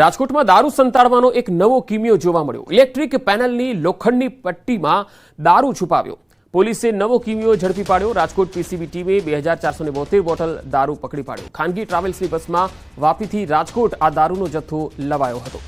રાજકોટમાં દારૂ સંતાડવાનો એક નવો કિમિયો જોવા મળ્યો. ઇલેક્ટ્રિક પેનલની લોખંડની પટ્ટીમાં દારૂ છુપાવ્યો. પોલીસે નવો કિમિયો ઝડપી પાડ્યો. રાજકોટ પીસીબી ટીમે બે હજાર ચારસો બોતેર બોટલ દારૂ પકડી પાડ્યો. ખાનગી ટ્રાવેલ્સની બસમાં વાપીથી રાજકોટ આ દારૂનો જથ્થો લવાયો હતો.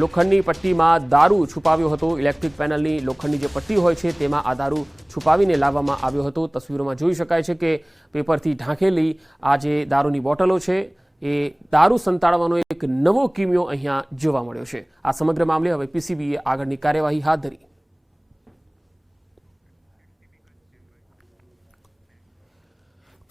લોખંડની પટ્ટીમાં દારૂ છુપાવ્યો હતો. ઇલેક્ટ્રિક પેનલની લોખંડની જે પટ્ટી હોય છે, તેમાં આ દારૂ છુપાવીને લાવવામાં આવ્યો હતો. તસવીરોમાં જોઈ શકાય છે કે પેપરથી ઢાંકેલી આ જે દારૂની બોટલો છે, એ દારૂ સંતાડવાનો એક નવો કિમિયો અહીંયા જોવા મળ્યો છે. આ સમગ્ર મામલે હવે પીસીબીએ આગળની કાર્યવાહી હાથ ધરી.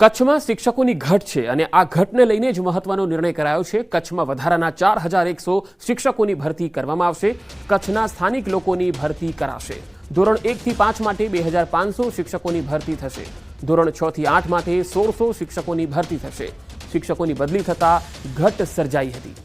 કચ્છમાં શિક્ષકોની ઘટ છે અને આ ઘટને લઈને જ મહત્વનો નિર્ણય કરાયો છે. કચ્છમાં વધારાના ચાર હજાર એકસો શિક્ષકોની ભરતી કરવામાં આવશે. કચ્છના સ્થાનિક લોકોની ભરતી કરાશે. ધોરણ એકથી પાંચ માટે બે હજાર પાંચસો શિક્ષકોની ભરતી થશે. ધોરણ છ થી આઠ માટે સોળસો શિક્ષકોની ભરતી થશે. શિક્ષકોની બદલી થતાં ઘટ સર્જાઈ હતી.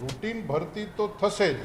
રૂટીન ભરતી તો થશે જ,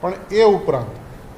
પણ એ ઉપરાંત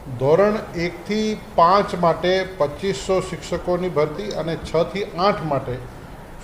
ધોરણ એકથી પાંચ માટે પચીસો શિક્ષકોની ભરતી અને છથી આઠ માટે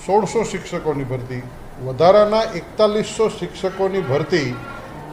સોળસો શિક્ષકોની ભરતી. વધારાના એકતાલીસો શિક્ષકોની ભરતી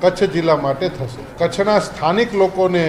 કચ્છ જિલ્લા માટે થશે. કચ્છના સ્થાનિક લોકોને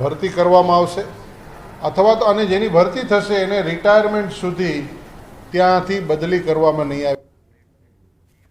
ભરતી કરવામાં આવશે. અથવા તો અને જેની ભરતી થશે એને રિટાયરમેન્ટ સુધી ત્યાંથી બદલી કરવામાં નહીં આવે.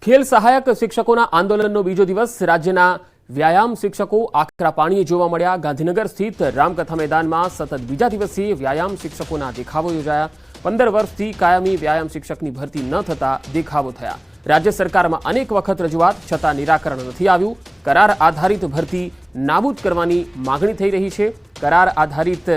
ખેલ સહાયક શિક્ષકોના આંદોલનનો બીજો દિવસ રાજ્યના વ્યાયામ શિક્ષકો આકરા પાણીએ જોવા મળ્યા. ગાંધીનગર સ્થિત રામકથા મેદાનમાં સતત બીજા દિવસે વ્યાયામ શિક્ષકોના દેખાવો યોજાયા. પંદર વર્ષથી કાયમી વ્યાયામ શિક્ષકની ભરતી ન થતા દેખાવો થયા. રાજ્ય સરકારમાં અનેક વખત રજૂઆત, છતાં નિરાકરણ નથી આવ્યું. કરાર આધારિત ભરતી નાબૂદ કરવાની માગણી થઈ રહી છે. કરાર આધારિત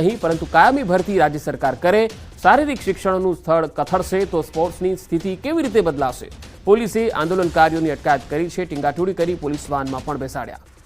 નહીં, પરંતુ કાયમી ભરતી રાજ્ય સરકાર કરે. શારીરિક શિક્ષણનું સ્થળ કથળશે તો સ્પોર્ટ્સની સ્થિતિ કેવી રીતે બદલાશે? પોલીસે આંદોલનકારીઓની અટકાયત કરી છે. ટીંગાટોળી કરી પોલીસ વાનમાં પણ બેસાડ્યા.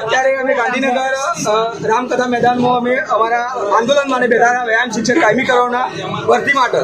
અત્યારે અમે ગાંધીનગર રામકથા મેદાનમાં અમે અમારા આંદોલન માટે બેઠા હતા વ્યાયામ શિક્ષક કાયમી કરવાના ભરતી માટે.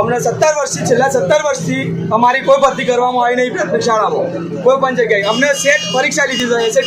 અમને સત્તર વર્ષથી, છેલ્લા સત્તર વર્ષથી અમારી કોઈ ભરતી કરવામાં આવી નહીં પ્રાથમિક શાળામાં. કોઈ પણ જગ્યાએ. અમને સેટ પરીક્ષા લીધી છે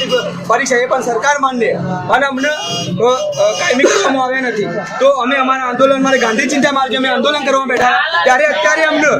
પરીક્ષા એ પણ સરકાર માન્ય. અને અમને કાયમી કરવામાં આવ્યા નથી. તો અમે અમારા આંદોલન માટે ગાંધી ચિંતા માર્ગે અમે આંદોલન કરવા બેઠા. ત્યારે અત્યારે અમને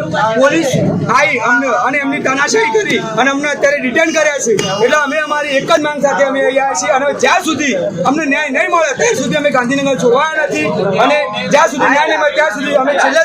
પોલીસ આવી અમને, અને એમની તાનાશાહી કરી અને અમને અત્યારે રિટર્ન કર્યા છે. એટલે અમે અમારી એક જ માંગ સાથે અમે અહીંયા છીએ અને જ્યાં સુધી અમને ન્યાય નહીં મળે, ત્યાં સુધી અમે ગાંધીનગર છોડવાના નથી. અને જ્યાં સુધી ન્યાય નહીં મળે, ત્યાં સુધી અમે છેલ્લે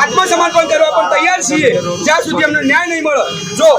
આત્મસમર્પણ કરવા પણ તૈયાર છીએ. જ્યાં સુધી અમને ન્યાય નહીં મળે. જો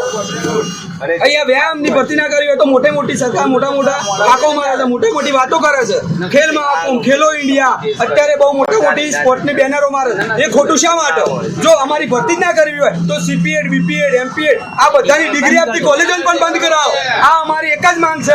અહીંયા વ્યાયામની ભરતી ના કરી હોય તો મોટે મોટી સરકાર મોટા મોટા આંકો મારે છે મોટી મોટી વાતો કરે છે. ખેલ મહાકુંભ ખેલો ઇન્ડિયા. અત્યારે બહુ મોટી મોટી સ્પોર્ટની બેનરો મારે છે. એ ખોટું શા માટે? જો અમારી ભરતી જ ના કરવી હોય તો સીપીએડ બીપીએડ એમપીએડ આ બધાની ડિગ્રી આપતી કોલેજો પણ બંધ કરાવો. આ અમારી એક જ માંગ છે.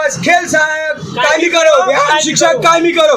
બસ ખેલ સહાયક કાયમી કરો. વ્યાયામ શિક્ષક કાયમી કરો.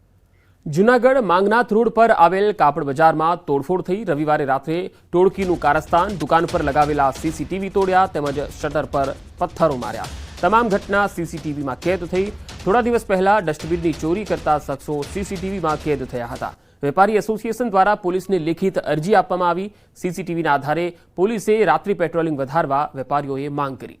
જુનાગઢ માંગનાથ રોડ પર આવેલ કાપડ બજારમાં તોડફોડ થઈ. રવિવારે રાત્રે ટોળકીનું કારસ્તાન દુકાન પર લગાવેલા સીસીટીવી તોડ્યા તેમજ શટર પર પથ્થરો માર્યા. તમામ ઘટના સીસીટીવીમાં કેદ થઈ. થોડા દિવસ પહેલા ડસ્ટબિનની ચોરી કરતા શખ્સો સીસીટીવીમાં કેદ થયા હતા. વેપારી એસોસિએશન દ્વારા પોલીસને લેખિત અરજી આપવામાં આવી. સીસીટીવીના આધારે પોલીસે રાત્રિ પેટ્રોલિંગ વધારવા વેપારીઓએ માંગ કરી.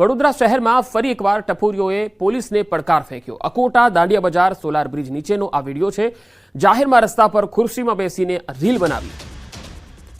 વડોદરા શહેરમાં ફરી એકવાર ટપોરીઓએ પોલીસને પડકાર ફેંક્યો. અકોટા દાંડિયા બજાર સોલાર બ્રિજ નીચેનો આ વીડિયો છે. જાહેરમાં રસ્તા પર ખુરશીમાં બેસીને રીલ બનાવી.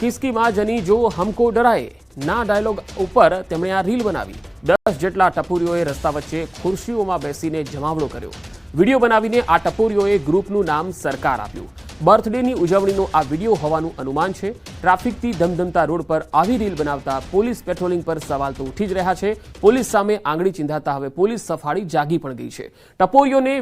કિસ્કીમાં જની જો હમકો ડરાએ ના ડાયલોગ ઉપર તેમણે આ રીલ બનાવી. દસ જેટલા ટપોરીઓએ રસ્તા વચ્ચે ખુરશીઓમાં બેસીને જમાવડો કર્યો. વીડિયો બનાવીને આ ટપોરીઓએ ગ્રુપનું નામ સરકાર આપ્યું. બર્થડેની ઉજવણીનો આ વીડિયો હોવાનું અનુમાન છે. ટ્રાફિકથી ધમધમતા રોડ પર આવી રીલ બનાવતા પોલીસ પેટ્રોલિંગ પર સવાલ તો ઉઠી જ રહ્યા છે. પોલીસ સામે આંગળી ચિંધાતા હવે પોલીસ સફાળી જાગી પણ ગઈ છે. ટપોરીઓને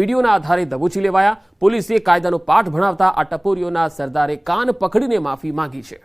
વિડીયોના આધારે દબોચી લેવાયા. પોલીસે કાયદાનો પાઠ ભણાવતા આ ટપોરીઓના સરદારે કાન પકડીને માફી માંગી છે.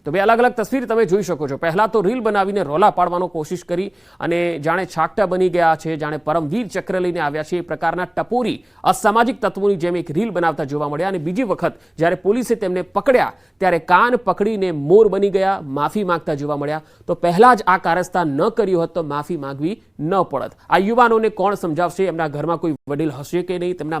તો બે અલગ અલગ તસવીર તમે જોઈ શકો છો. પહેલા તો રીલ બનાવીને રોલા પાડવાનો કોશિશ કરી અને જાણે છાકટા બની ગયા છે, જાણે પરમવીર ચક્ર લઈને આવ્યા છે. એ પ્રકારના ટપોરી અસામાજિક તત્વોની જેમ એક રીલ બનાવતા જોવા મળ્યા અને બીજી વખત જ્યારે પોલીસે તેમને પકડ્યા, ત્યારે કાન પકડીને મોર બની ગયા, માફી માંગતા જોવા મળ્યા. તો પહેલા જ આ કારસ્તા ન કર્યું હોત તો માફી માંગવી ન પડત. આ યુવાનોને કોણ સમજાવશે? એમના ઘરમાં કોઈ વડીલ હશે કે નહીં? તેમના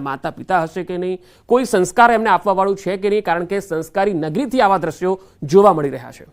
માતા પિતા હશે કે નહીં? કોઈ સંસ્કાર એમને આપવાવાળું છે કે નહીં? કારણ કે સંસ્કારી નગરીથી આવા દ્રશ્યો જોવા મળી રહ્યા છે.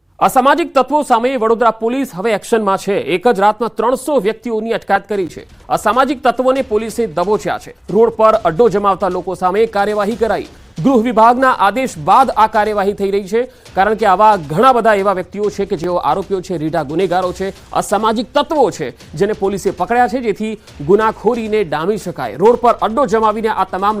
અસામાજિક તત્વો સામે વડોદરા પોલીસ હવે એક્શનમાં છે. એક જ રાતમાં ત્રણસો વ્યક્તિઓની અટકાયત કરી છે. અસામાજિક તત્વોને પોલીસે દબોચ્યા છે. રોડ પર અડ્ડો જમાવતા લોકો સામે કાર્યવાહી કરાઈ. ગૃહ વિભાગના આદેશ બાદ આ કાર્યવાહી થઈ રહી છે. કારણ કે આવા ઘણા બધા એવા વ્યક્તિઓ છે કે જેઓ આરોપીઓ છે, રીઢા ગુનેગારો છે, અસામાજિક તત્વો છે, જેને પોલીસે પકડ્યા છે, જેથી ગુનાખોરીને ડામી શકાય. રોડ પર અડ્ડો જમાવીને આ તમામ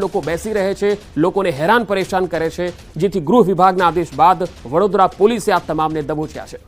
લોકો બેસી રહે છે, લોકોને હેરાન પરેશાન કરે છે, જેથી ગૃહ વિભાગના આદેશ બાદ વડોદરા પોલીસે આ તમામને દબોચ્યા છે.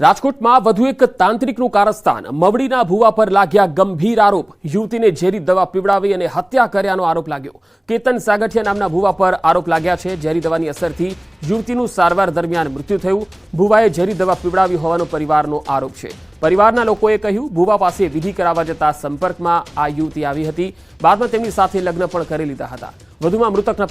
રાજકોટમાં વધુ એક તાંત્રિકનું કારસ્તાન મવડીના ભુવા પર લાગ્યા ગંભીર આરોપ. યુવતીને ઝેરી દવા પીવડાવી અને હત્યા કર્યાનો આરોપ લાગ્યો. કેતન સાગઠિયા નામના ભુવા પર આરોપ લાગ્યા છે. ઝેરી દવાની અસરથી યુવતીનું સારવાર દરમિયાન મૃત્યુ થયું. ભુવાએ ઝેરી દવા પીવડાવી હોવાનો પરિવારનો આરોપ છે. પરિવારના લોકોએ કહ્યું, ભુવા પાસે વિધિ કરાવવા જતા સંપર્કમાં આ યુવતી આવી હતી. બાદમાં તેમની સાથે લગ્ન પણ કરી લીધા હતા. વધુમાં મૃતકના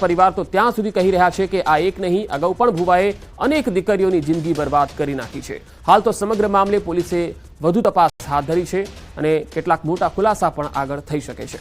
પરિવાર તો ત્યાં સુધી કહી રહ્યા છે કે આ એક નહીં, અગાઉ પણ ભુવાએ અનેક દીકરીઓની જિંદગી બરબાદ કરી નાખી છે. હાલ તો સમગ્ર મામલે પોલીસે વધુ તપાસ હાથ ધરી છે અને કેટલાક મોટા ખુલાસા પણ આગળ થઈ શકે છે.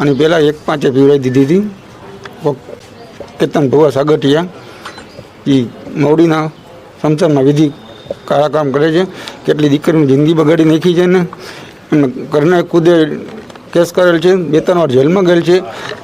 અને પહેલાં એક પાંચે પીવડાવી દીધી હતી. કેતન ભુવા સાગઠિયા એ મવડીના સમસરમાં વિધિ કાળા કામ કરે છે. કેટલી દીકરીની જિંદગી બગાડી નાખી છે ને ઘરના ખુદે કેસ કરેલ છે. બે ત્રણ વાર જેલમાં ગયેલ છે.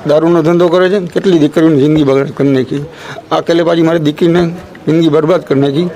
દારૂનો ધંધો કરે છે. કેટલી દીકરીઓની જિંદગી બગાડ કરી નાખી. આ કેલે પાછી મારી દીકરીને જિંદગી બરબાદ કરી નાખી.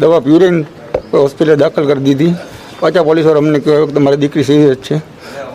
દવા પીવડાવીને હોસ્પિટલે દાખલ કરી દીધી. પાછા પોલીસવાળા અમને કહ્યું કે મારી દીકરી સિરિયસ છે.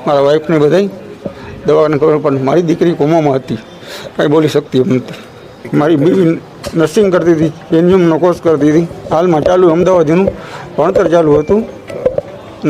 મારા વાઈફને બધાય દવાને ખબર, પણ મારી દીકરી કોમામાં હતી. કાંઈ બોલી શકતી એમ મારી બીવી નર્સિંગ કરતી હતી એન્જિયમનો કોર્સ કરતી હતી. હાલમાં ચાલુ અમદાવાદ ભણતર ચાલુ હતું.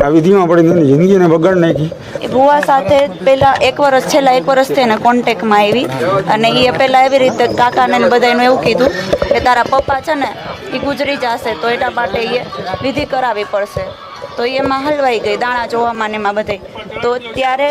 આ વિધિમાં પડીને જિંદગીને બગાડ નાખી. ભુવા સાથે પેલા એક વર્ષ છેલ્લા એક વર્ષથી એને કોન્ટેક્ટમાં આવી. અને એ પેલા એવી રીતે કાકાને બધા બધાનું એવું કીધું કે તારા પપ્પા છે ને એ ગુજરી જશે, તો એટલા માટે એ વિધિ કરાવવી પડશે. તો એમાં હલવાઈ ગઈ, દાણા જોવામાં ને એમાં બધે તો ત્યારે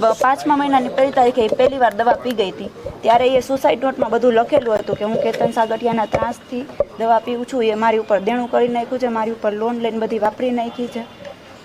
પાંચમા મહિનાની પહેલી તારીખે એ પહેલી વાર દવા પી ગઈ હતી. ત્યારે એ સુસાઇડ નોટમાં બધું લખેલું હતું કે હું કેતન સાગઠિયાના ત્રાસથી દવા પીવું છું. એ મારી ઉપર દેણું કરી નાખ્યું છે, મારી ઉપર લોન લઈને બધી વાપરી નાખી છે.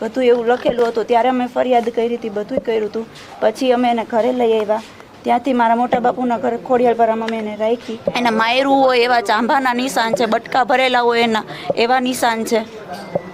બધું એવું લખેલું હતું. ત્યારે અમે ફરિયાદ કરી હતી બધું કર્યું હતું. પછી અમે એને ઘરે લઈ આવ્યા. ત્યાંથી મારા મોટા બાપુના ઘરે ખોડિયાલપરામાં અમે એને રાખી. એના માયરું હોય એવા ચાંભાના નિશાન છે, બટકા ભરેલા હોય એના, એવા નિશાન છે.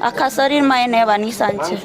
આખા શરીરમાં એને એવા નિશાન છે.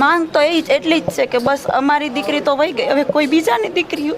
માંગ તો એ એટલી જ છે કે બસ અમારી દીકરી તો વહી ગઈ. હવે કોઈ બીજાની દીકરી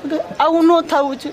આવું ન થવું છે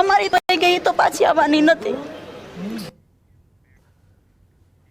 અમારી તો વહી ગઈ તો પાછી આવવાની નથી.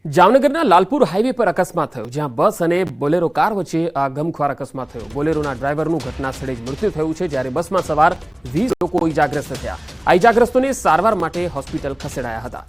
જામનગરના લાલપુર હાઈવે પર અકસ્માત થયો, જ્યાં બસ અને બોલેરો કાર વચ્ચે આ ગમખ્વાર અકસ્માત થયો. બોલેરોના ડ્રાઈવરનું ઘટના સ્થળે જ મૃત્યુ થયું છે, જ્યારે બસમાં સવાર વીસ લોકો ઇજાગ્રસ્ત થયા. આ ઇજાગ્રસ્તોને સારવાર માટે હોસ્પિટલ ખસેડાયા હતા.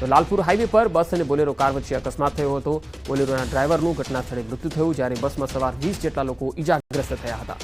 તો લાલપુર હાઈવે પર બસ અને બોલેરો કાર વચ્ચે અકસ્માત થયો હતો. બોલેરોના ડ્રાઈવરનું ઘટના સ્થળે મૃત્યુ થયું, જ્યારે બસમાં સવાર વીસ જેટલા લોકો ઇજાગ્રસ્ત થયા હતા.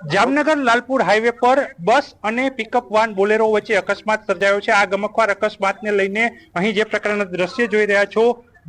જામનગર લાલપુર હાઈવે પર બસ અને પિકઅપ વાન બોલેરો વચ્ચે અકસ્માત સર્જાયો છે. આ ગમકવાર અકસ્માતને લઈને અહીં જે પ્રકારના દ્રશ્ય જોઈ રહ્યા છો,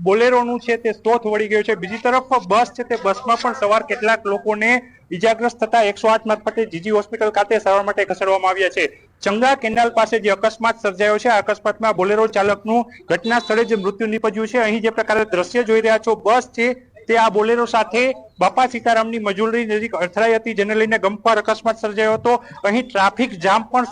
બોલેરોનું છે તે સ્તોથ વળી ગયો છે. બીજી તરફ બસ છે તે બસમાં પણ સવાર કેટલાક લોકોને ઈજાગ્રસ્ત થતા એકસો આઠ મારફતે જીજી હોસ્પિટલ ખાતે સારવાર માટે ખસેડવામાં આવ્યા છે. ચંગા કેનાલ પાસે જે અકસ્માત સર્જાયો છે, આ અકસ્માતમાં બોલેરો ચાલકનું ઘટના સ્થળે જે મૃત્યુ નીપજ્યું છે. અહીં જે પ્રકારે દ્રશ્ય જોઈ રહ્યા છો, બસ છે, તે આ બોલેરો સાથે બાપા સીતારામની મજૂરી નજીક અથડાઈ હતી, જેને લઈને ગમખ્વાર અકસ્માત સર્જાયો હતો. અહીં ટ્રાફિક જામ પણ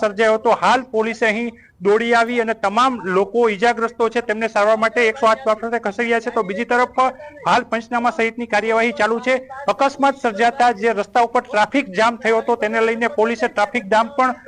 સર્જાયો હતો. હાલ પોલીસે અહીં દોડી આવી અને તમામ લોકો ઈજાગ્રસ્તો છે, તેમને સારવાર માટે એકસો આઠ મારફતે ખસેડ્યા છે. તો બીજી તરફ, હાલ પંચનામા સહિતની કાર્યવાહી ચાલુ છે. અકસ્માત સર્જાતા જે રસ્તા ઉપર ટ્રાફિક જામ થયો હતો, તેને લઈને પોલીસે ટ્રાફિક જામ પણ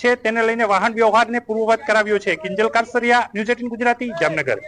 છે તેને લઈને વાહન વ્યવહારને પૂર્વવત કરાવ્યો છે. Kinjal Karsariya, news eighteen Gujarati, Jamnagar.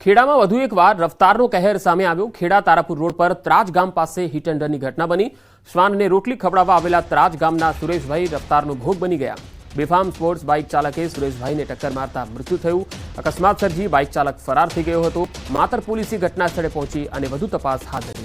ખેડામાં વધુ એક વાર રફતારનો કહેર સામે આવ્યો. ખેડા તારાપુર રોડ પર ત્રાજ ગામ પાસે હિટ એન્ડ રનની ઘટના બની. શ્વાનને રોટલી ખવડાવવા આવેલા ત્રાજ ગામના સુરેશભાઈ રફતારનો ભોગ બની ગયા. બેફામ સ્પોર્ટ્સ બાઇક ચાલકે સુરેશભાઈને ટક્કર મારતા મૃત્યુ થયું. અકસ્માત સર્જી બાઇક ચાલક ફરાર થઈ ગયો હતો. માતર પોલીસે ઘટના સ્થળે પહોંચી અને વધુ તપાસ હાથ ધરી.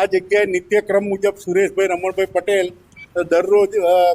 આ જગ્યાએ નિત્યક્રમ મુજબ સુરેશભાઈ રમણભાઈ પટેલ દરરોજ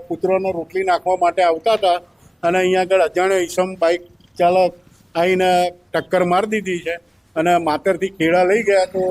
કૂતરાનો રોટલી નાખવા માટે આવતા હતા અને અહીંયા આગળ અજાણ્યો ઈસમ બાઇક ચાલક આવીને ટક્કર મારી દીધી છે અને માતરથી ખેડા લઈ ગયા તો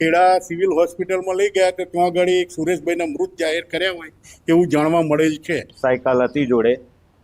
ખેડા સિવિલ હોસ્પિટલમાં લઈ ગયા તો ત્યાં આગળ એક સુરેશભાઈને મૃત જાહેર કર્યા હોય એવું જાણવા મળેલ છે. સાયકલ હતી જોડે.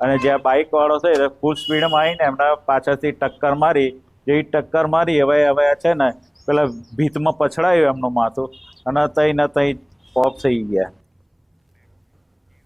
અને જ્યાં બાઇક વાળો છે એ ફૂલ સ્પીડમાં આવીને એમના પાછળથી ટક્કર મારી. જે ટક્કર મારી, હવે હવે છે ને, પેલા ભીતમાં પછડાયું એમનું માથું. અને તઈ ને તઈ પોપ થઈ ગયા.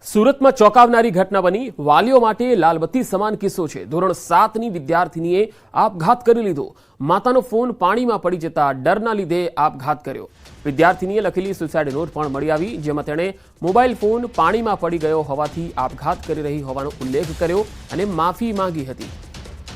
સુરતમાં ચોંકાવનારી ઘટના બની. વાલીઓ માટે લાલબત્તી સમાન કિસ્સો છે. ધોરણ સાતની વિદ્યાર્થીનીએ આપઘાત કરી લીધો. માતાનો ફોન પાણીમાં પડી જતા ડરના લીધે આપઘાત કર્યો. વિદ્યાર્થીનીએ લખેલી સુસાઇડ નોટ પણ મળી આવી, જેમાં તેણે મોબાઈલ ફોન પાણીમાં પડી ગયો હોવાથી આપઘાત કરી રહી હોવાનો ઉલ્લેખ કર્યો અને માફી માંગી હતી.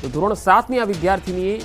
તો ધોરણ સાતની આ વિદ્યાર્થીનીએ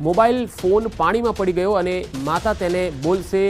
મોબાઈલ ફોન પાણીમાં પડી ગયો અને માતા તેને બોલશે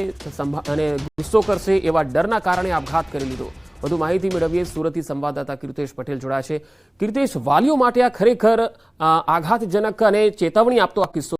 અને ગુસ્સો કરશે એવા ડરના કારણે આપઘાત કરી લીધો. વધુ માહિતી મેળવીએ સુરતથી સંવાદદાતા કીર્તેશ પટેલ જોડાયા છે. કીર્તેશ, વાલીઓ માટે આ ખરેખર આઘાતજનક અને ચેતવણી આપતો આ કિસ્સો